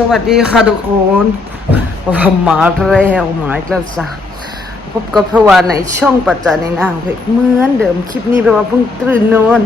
สวัสดีค่ะทุกคนผมมาแล้วหมายแล้วจ้ะพบกับพวานในช่องปัจจาในนางเพชรเหมือนเดิมคลิปนี้แปลว่าเพิ่งตื่นนอน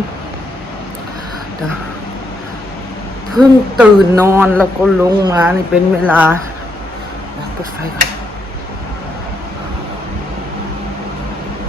เพิ่งตื่นนอนแล้วก็ลงมานี่เป็นเวลาเปิดไฟก่อน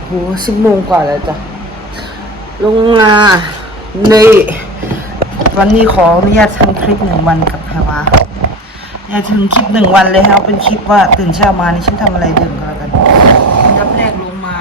โหสิบโมงกว่าแล้วจ้ะลงมานี่วันนี้ขออนุญาตทำคลิปหนึ่งวันกับแพรวา อย่าถึงคลิปหนึ่งวันเลยครับเป็นคลิปว่าตื่นเช้ามานี่ฉันทำอะไรดึกก็แล้วกันอันดับแรกลงมา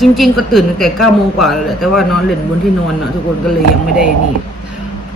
จริงๆก็ตื่นตั้งแต่เก้าโมงกว่าแล้วแต่ว่านอนเล่นบนที่นอนเนาะทุกคนก็เลยยังไม่ได้นี่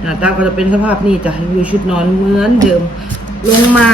หน้าตาก็จะเป็นสภาพนี่จะให้วิวชุดนอนเหมือนเดิม ลงมา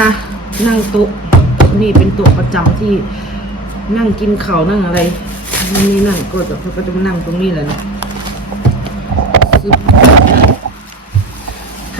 นั่งโต๊ะนี่เป็นโต๊ะประจำที่นั่งกินข้าวนั่งอะไรนี่นั่งก็จะเขาก็จะมานั่งตรงนี้แหละเนาะ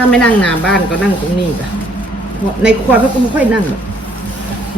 ถ้าไม่นั่งหน้าบ้านก็นั่งตรงนี้จ้ะในครัวก็ไม่ค่อยนั่งหรอก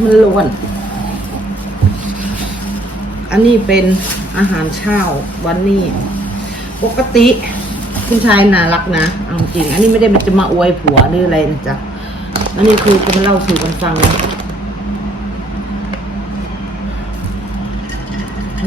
มันร้อนอันนี้เป็นอาหารเช้าวันนี้ ปกติคุณชายน่ารักนะเอาจริง อันนี้ไม่ได้มันจะมาอวยผัวหรืออะไรนะจ๊ะอันนี้คือจะมาเล่าสู่กันฟังนะ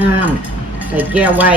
น้ำใส่แก้วไว้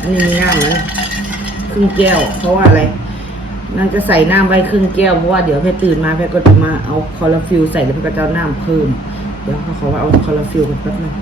อันนี้มีน้ำนะครึ่งแก้ว เพราะว่าอะไร นางจะใส่น้ำไว้ครึ่งแก้วเพราะว่าเดี๋ยวแพทตื่นมาแพทก็จะมาเอาคอลลาฟิลใส่แล้วแพทก็จะเอาน้ำเพิ่ม เดี๋ยวเขาขอว่าเอาคอลลาฟิลกันแป๊บนึง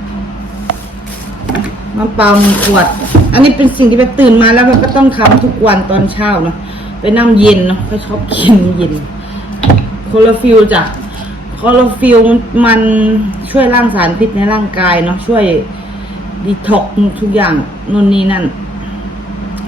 น้ำเปล่าหนึ่งขวด อันนี้เป็นสิ่งที่ไปตื่นมาแล้วเราก็ต้องทำทุกวันตอนเช้าเนาะไปน้ำเย็นเนาะก็ชอบกินเย็นโคลอฟิลจ้ะโคลอฟิลมันช่วยล้างสารพิษในร่างกายเนาะช่วยดีท็อกทุกอย่างนู่นนี่นั่น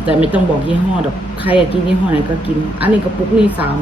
แต่ไม่ต้องบอกยี่ห้อดอก ใครอยากกินยี่ห้อไหนก็กิน อันนี้กระปุกนี่สาม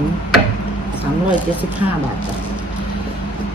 สามร้อยเจ็ดสิบห้าบาทจ้ะ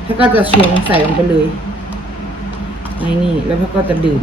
แล้วก็จะชงใส่ลงไปเลยในนี่ แล้วก็จะดื่ม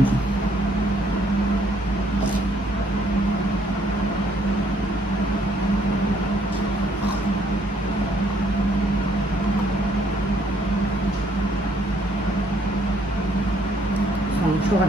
สองช้อน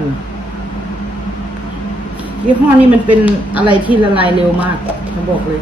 ยี่ห้อนี้มันเป็นอะไรที่ละลายเร็วมากเขาบอกเลย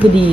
คือดี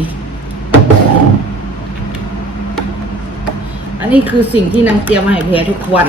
อันนี้คือสิ่งที่นางเตรียมมาให้แพ้ทุกวัน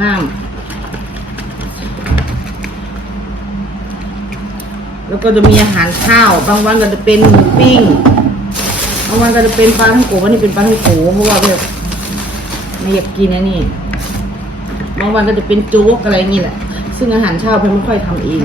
น้ำแล้วก็จะมีอาหารข้าว บางวันก็จะเป็นหมูปิ้ง บางวันก็จะเป็นปลาท่องโกวันนี้เป็นปลาท่องโกเพราะว่าแบบไม่อยากกินอันนี้บางวันก็จะเป็นโจ๊กอะไรนี่แหละ ซึ่งอาหารเช้าเพื่อนไม่ค่อยทำเอง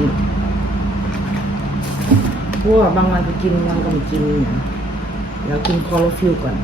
ราะว่าบางวันก็กินบางวันก็ไม่กินแล้วกินคอร์ฟิลก่อน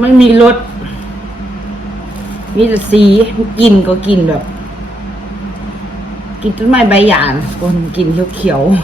ไม่มีรส มีแต่สีกินก็กินแบบ กินต้นไม้ใบหยานคนกินเขียวๆ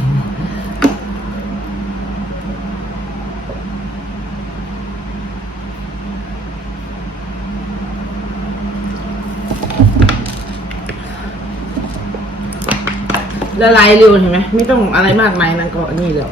ละลายเร็วเห็นไหมไม่ต้องอะไรมากมายนะก็นี่แล้ว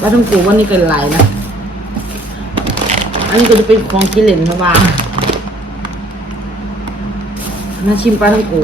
ปลาท่องโกว่านี่เกินลายนะ อันนี้ก็จะเป็นของกินเล่นครับว่า มาชิมปลาท่องโก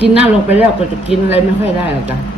กินน้ำลงไปแล้วก็จะกินอะไรไม่ค่อยได้หรอกจ้ะ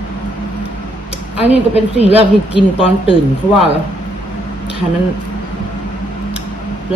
อันนี้ก็เป็นสิ่งแรกที่กินตอนตื่นเพราะว่าให้มัน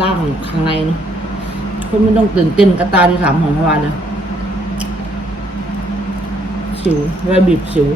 ล่างข้างในเนาะคนไม่ต้องตื่นเต้นกระตาที่สามของพวานนะสิวไว้บีบสิว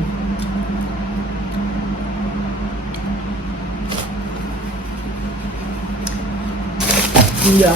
เดียว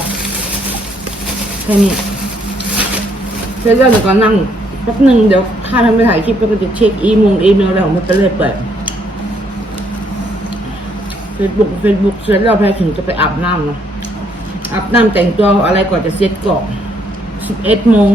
แค่นี้เสร็จแล้วเดี๋ยวก็นั่ง แป๊บหนึ่งเดี๋ยวถ้าทำไปถ่ายคลิปก็จะเช็คอีมงอีเมลอะไรของมันไปเรื่อยเปิดเฟซบุ๊กเฟซบุ๊กเสร็จแล้วแพรถึงจะไปอาบน้ำเนาะอาบน้ำแต่งตัวอะไรก่อนจะเซ็ตก่อนสิบเอ็ดโมง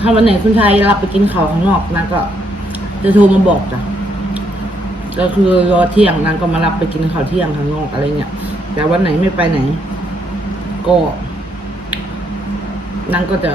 ถ้าวันไหนคุณชายรับไปกินข้าวข้างนอกนางก็ จะโทรมาบอกจ้ะก็คือรอเที่ยงนางก็มารับไปกินข้าวเที่ยงข้างนอกอะไรเงี้ยแต่วันไหนไม่ไปไหน ก็นางก็จะ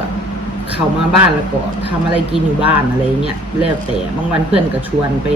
เขามาบ้านแล้วก็ทำอะไรกินอยู่บ้านอะไรเงี้ยแล้วแต่บางวันเพื่อนก็ชวนไป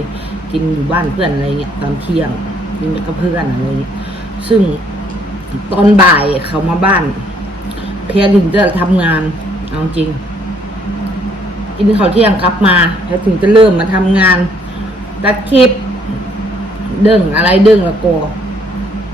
กินอยู่บ้านเพื่อนอะไรเงี้ยตอนเที่ยงกินกับเพื่อนอะไรเงี้ยซึ่งตอนบ่ายเขามาบ้านเพียถึงจะทำงานเอาจริง กินข้าวเที่ยงกลับมาแล้วถึงจะเริ่มมาทำงานตัดคลิปเด้งอะไรเด้งแล้วก็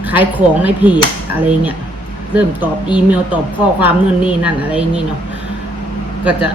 ขายของในเพจอะไรเงี้ยเริ่มตอบอีเมลตอบข้อความนู่นนี่นั่นอะไรอย่างงี้เนาะ ก็จะ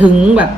ถึงแบบ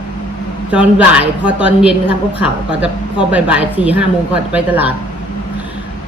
ตอนบ่าย พอตอนเย็นทำกับข้าวก็จะพอบ่ายๆสี่ห้าโมงก็จะไปตลาด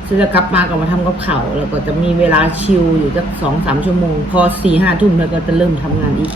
ซึ่งจะกลับมาก็มาทำกับข้าวแล้วก็จะมีเวลาชิลอยู่สักสองสามชั่วโมง พอสี่ห้าทุ่มแล้วก็จะเริ่มทำงานอีก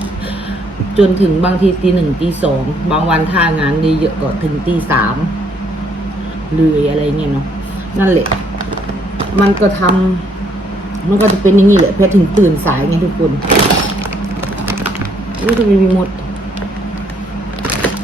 จนถึงบางทีตีหนึ่งตีสองบางวันถ้างานดีเยอะก็ถึงตีสามเลยอะไรเงี้ยเนาะนั่นแหละ มันก็ทำมันก็จะเป็นอย่างนี้แหละเพชรถึงตื่นสายไงทุกคน นี่ก็มีหมด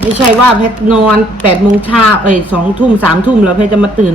ไม่ใช่ว่าเพชรนอนแปดโมงเช้าเอ้ยสองทุ่มสามทุ่มแล้วเพชรจะมาตื่น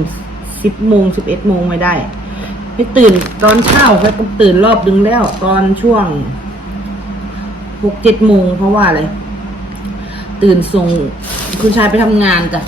สิบโมงสิบเอ็ดโมงไม่ได้เพชรตื่นตอนเช้าเพชรก็ตื่นรอบดึงแล้ว ตอนช่วงหกเจ็ดโมงเพราะว่าอะไรตื่นส่งคุณชายไปทำงานจ้ะ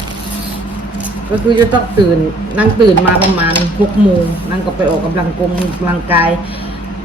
ก็คือจะต้องตื่นนั่งตื่นมาประมาณหกโมงนั่งก็ไปออกกำลังกงกำลังกาย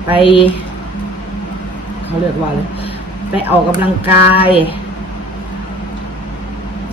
ไป เขาเรียกว่าอะไร ไปออกกำลังกาย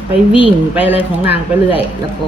ไปวิ่งไปอะไรของนางไปเรื่อย แล้วก็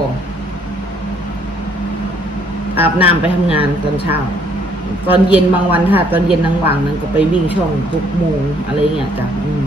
อาบน้ำไปทำงานตอนเช้า ตอนเย็นบางวันถ้า ตอนเย็นนางว่างนั้นก็ไปวิ่งช่องหกโมงอะไรเงี้ยจ้ะอืม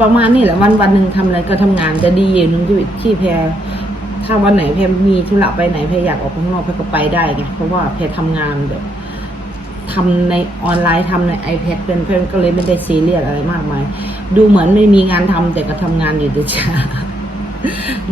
ประมาณนี้แหละวันวันหนึ่งทำอะไรก็ทำงานจะดีอย่างหนึ่งที่ที่แพรถ้าวันไหนแพรมีธุระไปไหนแพรอยากออกข้างนอกแพรก็ไปได้ไงเพราะว่าแพรทำงานแบบ ทำในออนไลน์ทำใน iPad เป็นเพื่อนก็เลยไม่ได้ซีเรียสอะไรมากมาย ดูเหมือนไม่มีงานทำแต่ก็ทำงานอยู่ด้วยจ้า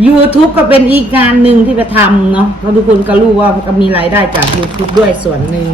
YouTube ก็เป็นอีกงานหนึ่งที่ไปทำเนาะเพราะทุกคนก็รู้ว่าก็มีรายได้จาก YouTube ด้วยส่วนหนึ่ง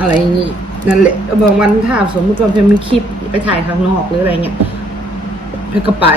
อะไรอย่างนี้นั่นแหละบางวันถ้าสมมติว่าเพลมีคลิปไปถ่ายข้างนอกหรืออะไรเงี้ยเพลก็ไป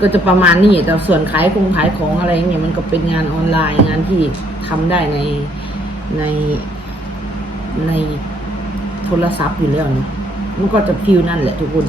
ก็จะประมาณนี้แต่ส่วนขายคงขายของอะไรเงี้ยมันก็เป็นงานออนไลน์งานที่ทำได้ใน ในในโทรศัพท์อยู่แล้วเนาะมันก็จะฟิลนั่นแหละทุกคน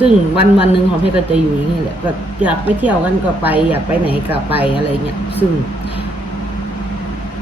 ซึ่งวันวันหนึ่งของเพชรก็จะอยู่อย่างนี้แหละก็อยากไปเที่ยวกันก็ไป อยากไปไหนก็ไปอะไรเงี้ย ซึ่ง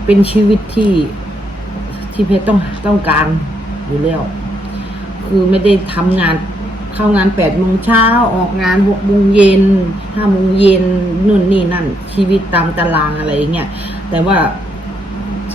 เป็นชีวิตที่ที่เพชรต้องต้องการอยู่แล้ว คือไม่ได้ทำงานเข้างานแปดโมงเช้าออกงานหกโมงเย็นห้าโมงเย็นนู่นนี่นั่น ชีวิตตามตารางอะไรเงี้ยแต่ว่า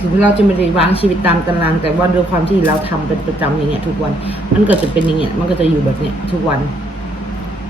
ถึงเราจะไม่ได้วางชีวิตตามตาราง แต่ว่าด้วยความที่เราทำเป็นประจำอย่างเงี้ยทุกวัน มันก็จะเป็นอย่างเงี้ย มันก็จะอยู่แบบเนี้ยทุกวัน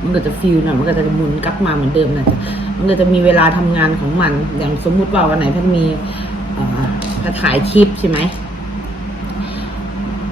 มันก็จะฟิลนะมันก็จะหมุนกลับมาเหมือนเดิมนะมันก็จะมีเวลาทำงานของมัน อย่างสมมุติว่าวันไหนพันมีถ้าถ่ายคลิปใช่ไหม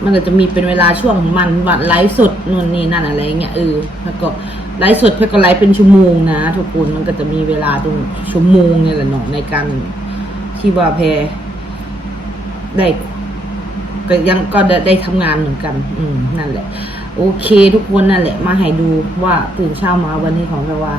มันก็จะมีเป็นเวลาช่วงของมันวันไลฟ์สดนู่นนี่นั่นอะไรเงี้ยเออแล้วก็ไลฟ์สดเพื่อก็ไลฟ์เป็นชั่วโมงนะทุกคนมันก็จะมีเวลาตรงชั่วโมงเนี่ยแหละเนาะในการที่ว่าแพร ได้ก็ยังก็ได้ทำงานเหมือนกัน อืมนั่นแหละ โอเค ทุกคนนั่นแหละ มาให้ดูว่าตื่นเช้ามาวันนี้ของแพรว่า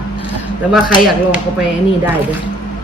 แต่ว่าใครอยากลองก็ไปนนี้ได้เด้อ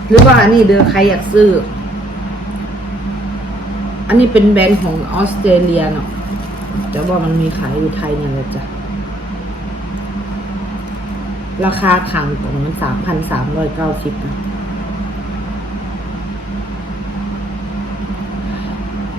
หรือว่านนี้เด้อใครอยากซื้อ อันนี้เป็นแบรนด์ของออสเตรเลียเนาะแต่ว่ามันมีขายอยู่ไทยเนี่ยแหละจ้ะราคาขังของมันสามพันสามร้อยเก้าสิบนะ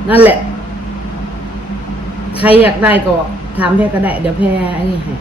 นั่นแหละ ใครอยากได้ก็ถามแพ่ก็ได้ เดี๋ยวแพ่อันนี้ให้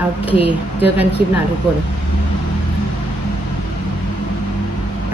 โอเค เจอกันคลิปหน้าทุกคนไป